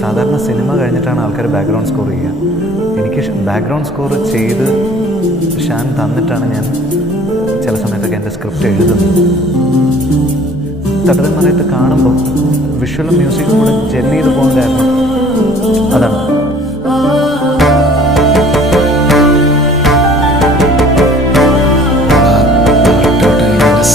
സാധാരണ സിനിമ കഴിഞ്ഞിട്ടാണ് ആൾക്കാർ ബാക്ക്ഗ്രൗണ്ട് സ്കോർ ചെയ്യുക. എനിക്ക് ബാക്ക്ഗ്രൗണ്ട് സ്കോർ ചെയ്ത് ഷാൻ തന്നിട്ടാണ് ഞാൻ ചില സമയത്തൊക്കെ എന്റെ സ്ക്രിപ്റ്റ് എഴുതുന്നത്. തട്ടതൻ കാണുമ്പോൾ വിഷ്വലും മ്യൂസിക്കും കൂടെ ജെൽ ചെയ്ത് അതാണ്.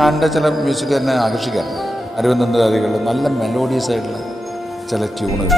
ഷാന്റെ ചില മ്യൂസിക് എന്നെ ആകർഷിക്കാറുണ്ട് അരവിന്ദാദികൾ നല്ല മെലോഡിയസ് ആയിട്ടുള്ള ചില ട്യൂണുകൾ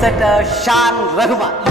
set Shan Shan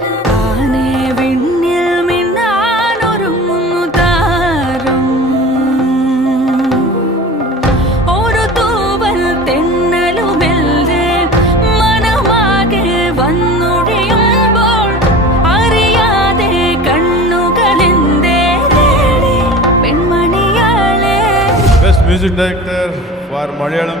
music director for Malayalam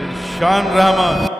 is Shan Rahman.